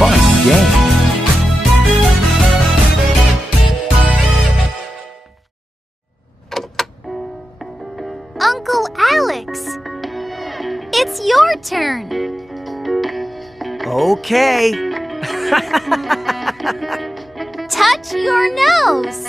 fun game. Uncle Alex, it's your turn. Okay. Touch your nose.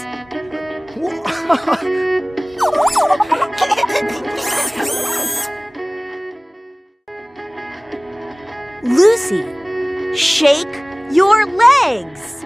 Lucy, shake your legs.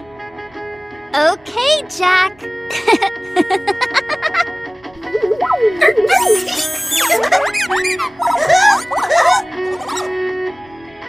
Okay, Jack.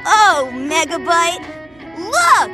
Oh, Megabyte, look!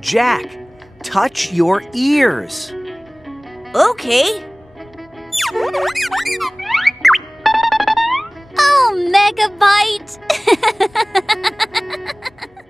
Jack, touch your ears. Okay. Oh, Megabyte.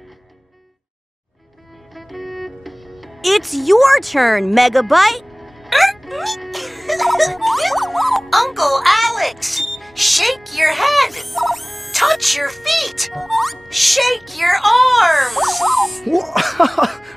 It's your turn, Megabyte. Uncle Alex, shake your head. Touch your feet. Shake your arms.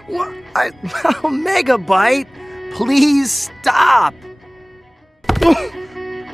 what? I, Megabyte, please stop.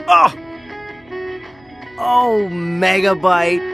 Oh. oh, Megabyte.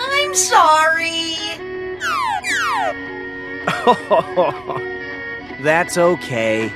I'm sorry. That's okay.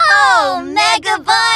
Oh, Megabyte.